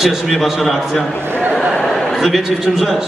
Cieszy mnie wasza reakcja. Że wiecie w czym rzecz.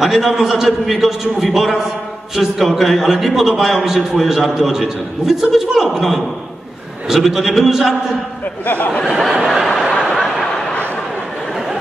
A niedawno zaczepił mnie gościu, mówi Boraz, wszystko okej, ale nie podobają mi się twoje żarty o dzieciach. Mówię, co byś wolał, gnoju? Żeby to nie były żarty?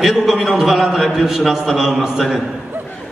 Niedługo miną dwa lata, jak pierwszy raz stawałem na scenie.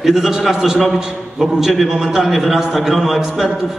Kiedy zaczynasz coś robić, wokół ciebie momentalnie wyrasta grono ekspertów,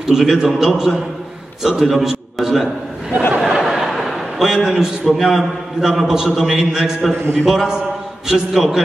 którzy wiedzą dobrze, co ty robisz kurwa źle. O jednym już wspomniałem, niedawno podszedł do mnie inny ekspert, mówi Boraz, wszystko ok,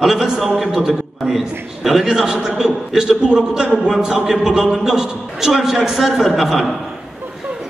ale wesołkiem to ty kurwa nie jesteś. Ale nie zawsze tak było. Jeszcze pół roku temu byłem całkiem pogodnym gościem. Czułem się jak surfer na fali.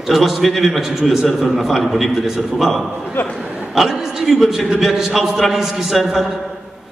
Chociaż właściwie nie wiem jak się czuje surfer na fali, bo nigdy nie surfowałem. Ale nie zdziwiłbym się, gdyby jakiś australijski surfer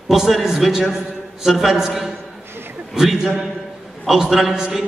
po serii zwycięstw surferskich w lidze australijskiej,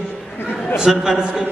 surferskiej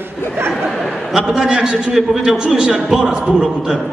na pytanie jak się czuje powiedział, czuję się jak Boras pół roku temu.